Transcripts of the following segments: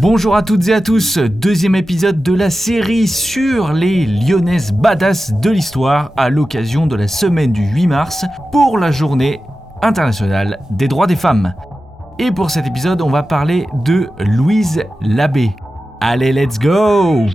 Bonjour à toutes et à tous, deuxième épisode de la série sur les lyonnaises badass de l'histoire à l'occasion de la semaine du 8 mars pour la journée internationale des droits des femmes. Et pour cet épisode, on va parler de Louise Labbé. Allez, let's go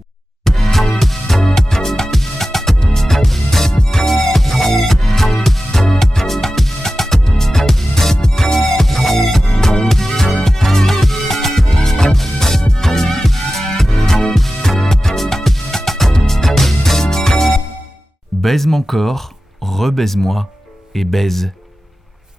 baise mon corps, rebaise-moi et baise.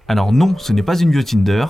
Alors non, ce n'est pas une bio Tinder,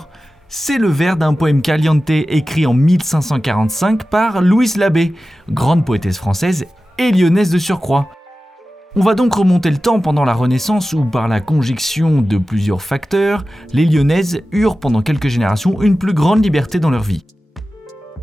c'est le vers d'un poème caliente écrit en 1545 par Louise Labbé, grande poétesse française et lyonnaise de surcroît. On va donc remonter le temps pendant la Renaissance où, par la conjonction de plusieurs facteurs, les lyonnaises eurent pendant quelques générations une plus grande liberté dans leur vie.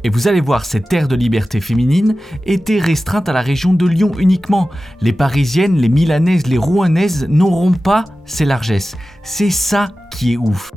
Et vous allez voir, cette ère de liberté féminine était restreinte à la région de Lyon uniquement. Les Parisiennes, les Milanaises, les Rouennaises n'auront pas ces largesses. C'est ça qui est ouf.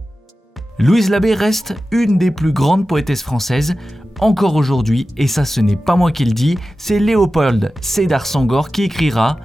Louise Labbé reste une des plus grandes poétesses françaises, encore aujourd'hui, et ça ce n'est pas moi qui le dis, c'est Léopold Sédar Sangor qui écrira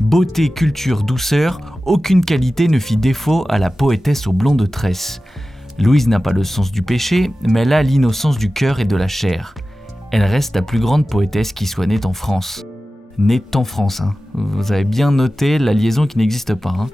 Beauté, culture, douceur, aucune qualité ne fit défaut à la poétesse aux blondes tresses. Louise n'a pas le sens du péché, mais elle a l'innocence du cœur et de la chair. Elle reste la plus grande poétesse qui soit née en France. Née en France, hein. vous avez bien noté la liaison qui n'existe pas. Hein.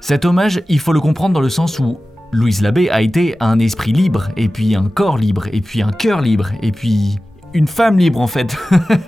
Cet hommage, il faut le comprendre dans le sens où Louise Labbé a été un esprit libre, et puis un corps libre, et puis un cœur libre, et puis une femme libre en fait,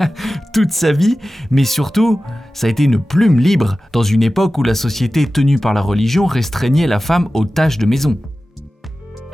toute sa vie, mais surtout, ça a été une plume libre dans une époque où la société tenue par la religion restreignait la femme aux tâches de maison.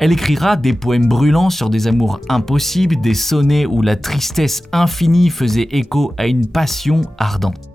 Elle écrira des poèmes brûlants sur des amours impossibles, des sonnets où la tristesse infinie faisait écho à une passion ardente.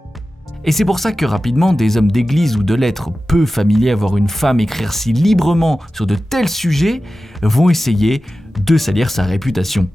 Et c'est pour ça que rapidement, des hommes d'église ou de lettres peu familiers à voir une femme écrire si librement sur de tels sujets vont essayer de salir sa réputation.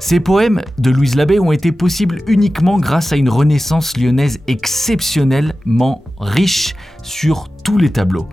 Ces poèmes de Louise Labbé ont été possibles uniquement grâce à une renaissance lyonnaise exceptionnellement riche sur tous les tableaux.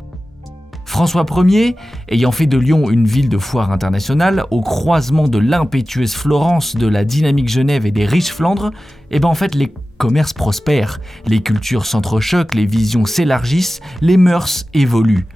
François Ier, ayant fait de Lyon une ville de foire internationale, au croisement de l'impétueuse Florence, de la dynamique Genève et des riches Flandres, eh ben en fait les commerces prospèrent, les cultures s'entrechoquent, les visions s'élargissent, les mœurs évoluent.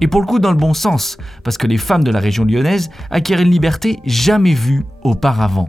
Et pour le coup dans le bon sens, parce que les femmes de la région lyonnaise acquièrent une liberté jamais vue auparavant.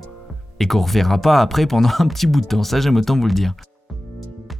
Et qu'on reverra pas après pendant un petit bout de temps, ça j'aime autant vous le dire.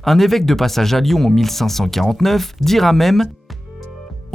Un évêque de passage à Lyon en 1549 dira même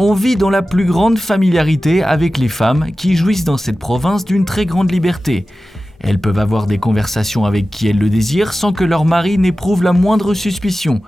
on vit dans la plus grande familiarité avec les femmes qui jouissent dans cette province d'une très grande liberté. Elles peuvent avoir des conversations avec qui elles le désirent sans que leur mari n'éprouve la moindre suspicion.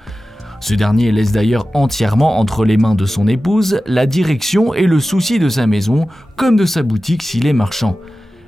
Ce dernier laisse d'ailleurs entièrement entre les mains de son épouse la direction et le souci de sa maison comme de sa boutique s'il est marchand.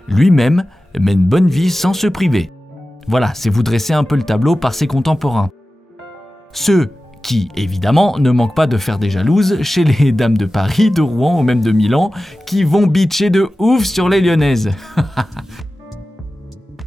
Lui-même mène bonne vie sans se priver. Voilà, c'est vous dresser un peu le tableau par ses contemporains. Ceux qui, évidemment, ne manque pas de faire des jalouses chez les dames de Paris, de Rouen ou même de Milan, qui vont bitcher de ouf sur les lyonnaises.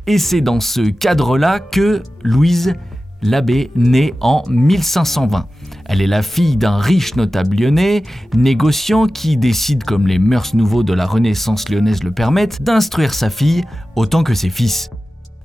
Et c'est dans ce cadre-là que Louise Labbé naît en 1520. Elle est la fille d'un riche notable lyonnais, négociant qui décide, comme les mœurs nouveaux de la Renaissance lyonnaise le permettent, d'instruire sa fille autant que ses fils.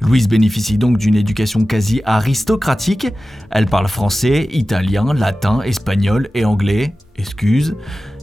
Louise bénéficie donc d'une éducation quasi aristocratique. Elle parle français, italien, latin, espagnol et anglais. Excuse.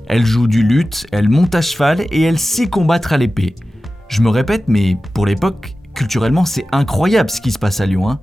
Elle joue du luth, elle monte à cheval et elle sait combattre à l'épée. Je me répète, mais pour l'époque, culturellement, c'est incroyable ce qui se passe à Lyon. Hein.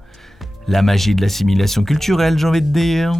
La magie de l'assimilation culturelle, j'ai envie de dire.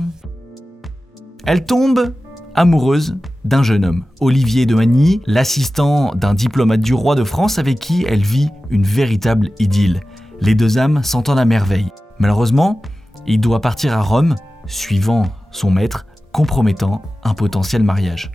Elle tombe amoureuse d'un jeune homme, Olivier de Magny, l'assistant d'un diplomate du roi de France avec qui elle vit une véritable idylle. Les deux âmes s'entendent à merveille. Malheureusement, il doit partir à Rome, suivant son maître, compromettant un potentiel mariage.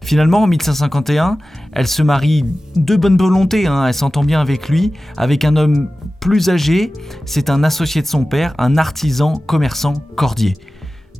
Finalement, en 1551, elle se marie de bonne volonté, hein, elle s'entend bien avec lui, avec un homme plus âgé, c'est un associé de son père, un artisan commerçant cordier.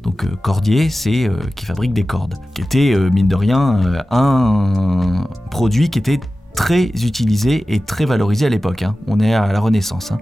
Donc euh, cordier, c'est euh, qui fabrique des cordes, qui était, euh, mine de rien, un produit qui était très utilisé et très valorisé à l'époque. Hein. On est à la Renaissance. Hein.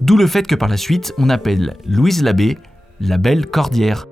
D'où le fait que par la suite, on appelle Louise Labbé la belle cordière.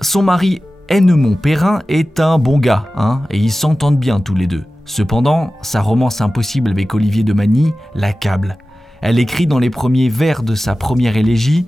Son mari Hennemont Perrin est un bon gars, hein, et ils s'entendent bien tous les deux. Cependant, sa romance impossible avec Olivier de Magny l'accable. Elle écrit dans les premiers vers de sa première élégie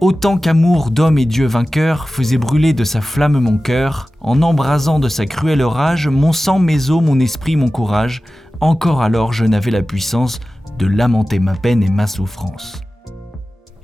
Autant qu'amour d'homme et Dieu vainqueur faisait brûler de sa flamme mon cœur, en embrasant de sa cruelle rage mon sang, mes os, mon esprit, mon courage, encore alors je n'avais la puissance de lamenter ma peine et ma souffrance.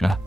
Voilà.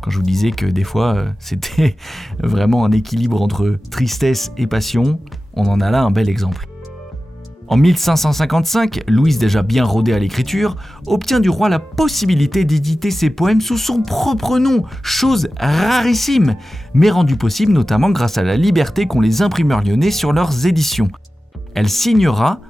Quand je vous disais que des fois euh, c'était vraiment un équilibre entre tristesse et passion, on en a là un bel exemple. En 1555, Louise, déjà bien rodée à l'écriture, obtient du roi la possibilité d'éditer ses poèmes sous son propre nom, chose rarissime, mais rendue possible notamment grâce à la liberté qu'ont les imprimeurs lyonnais sur leurs éditions. Elle signera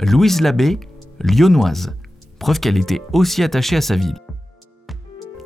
Louise Labbé, lyonnoise, preuve qu'elle était aussi attachée à sa ville.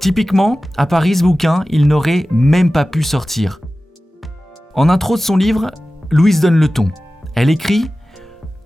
Typiquement, à Paris, bouquin, il n'aurait même pas pu sortir. En intro de son livre, Louise donne le ton. Elle écrit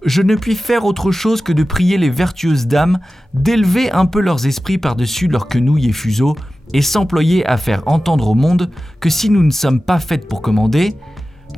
je ne puis faire autre chose que de prier les vertueuses dames d'élever un peu leurs esprits par-dessus leurs quenouilles et fuseaux, et s'employer à faire entendre au monde que si nous ne sommes pas faites pour commander,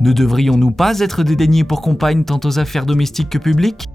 ne devrions-nous pas être dédaignés pour compagne tant aux affaires domestiques que publiques?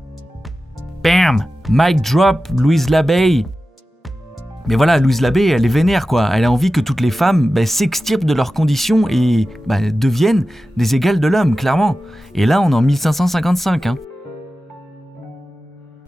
Bam Mic drop, Louise Labeille mais voilà, Louise Labbé, elle est vénère quoi. Elle a envie que toutes les femmes bah, s'extirpent de leurs conditions et bah, deviennent des égales de l'homme, clairement. Et là, on est en 1555. Hein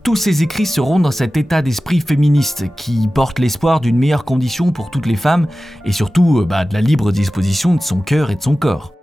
tous ses écrits seront dans cet état d'esprit féministe qui porte l'espoir d'une meilleure condition pour toutes les femmes et surtout euh, bah, de la libre disposition de son cœur et de son corps.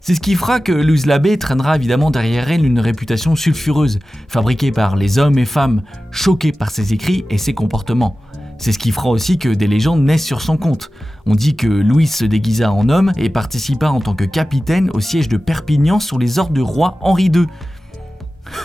C'est ce qui fera que Louise Labbé traînera évidemment derrière elle une réputation sulfureuse, fabriquée par les hommes et femmes choqués par ses écrits et ses comportements. C'est ce qui fera aussi que des légendes naissent sur son compte. On dit que Louise se déguisa en homme et participa en tant que capitaine au siège de Perpignan sur les ordres du roi Henri II.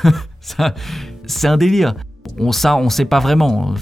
c'est un délire. On, ça, on sait pas vraiment.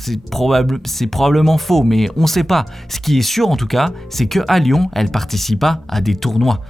C'est probablement faux, mais on sait pas. Ce qui est sûr en tout cas, c'est que à Lyon, elle participa à des tournois.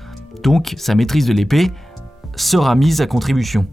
Donc, sa maîtrise de l'épée sera mise à contribution.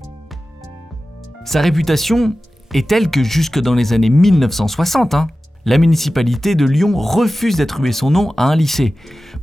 Sa réputation est telle que jusque dans les années 1960, hein, la municipalité de Lyon refuse d'attribuer son nom à un lycée.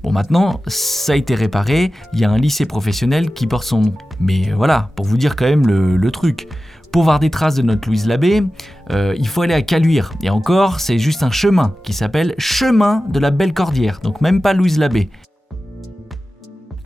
Bon, maintenant, ça a été réparé, il y a un lycée professionnel qui porte son nom. Mais voilà, pour vous dire quand même le, truc. Pour voir des traces de notre Louise Labbé, euh, il faut aller à Caluire. Et encore, c'est juste un chemin qui s'appelle Chemin de la Belle Cordière, donc même pas Louise Labbé.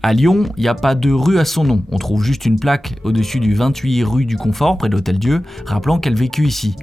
À Lyon, il n'y a pas de rue à son nom. On trouve juste une plaque au-dessus du 28 rue du Confort, près de l'Hôtel Dieu, rappelant qu'elle vécut ici.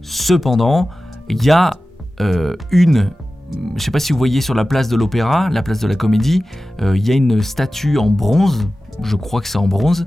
Cependant, il y a euh, une je ne sais pas si vous voyez sur la place de l'Opéra, la place de la Comédie, euh, il y a une statue en bronze, je crois que c'est en bronze,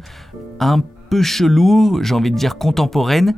peu chelou, j'ai envie de dire contemporaine,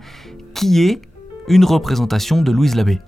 qui est une représentation de Louise Labbé.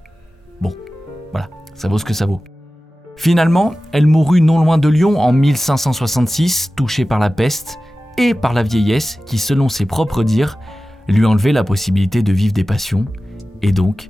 Bon, voilà, ça vaut ce que ça vaut. Finalement, elle mourut non loin de Lyon en 1566, touchée par la peste et par la vieillesse qui, selon ses propres dires, lui enlevait la possibilité de vivre des passions et donc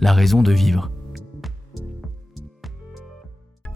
la raison de vivre.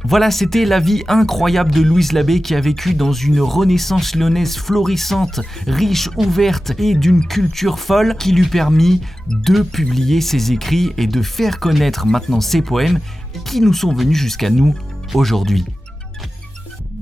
Voilà, c'était la vie incroyable de Louise Labbé qui a vécu dans une renaissance lyonnaise florissante, riche, ouverte et d'une culture folle qui lui permit de publier ses écrits et de faire connaître maintenant ses poèmes qui nous sont venus jusqu'à nous aujourd'hui.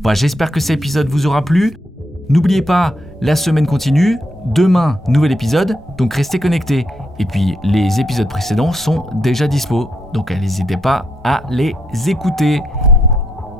Voilà, j'espère que cet épisode vous aura plu. N'oubliez pas, la semaine continue. Demain, nouvel épisode, donc restez connectés. Et puis, les épisodes précédents sont déjà dispo, donc n'hésitez pas à les écouter.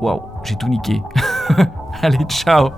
Waouh, j'ai tout niqué. Allez, ciao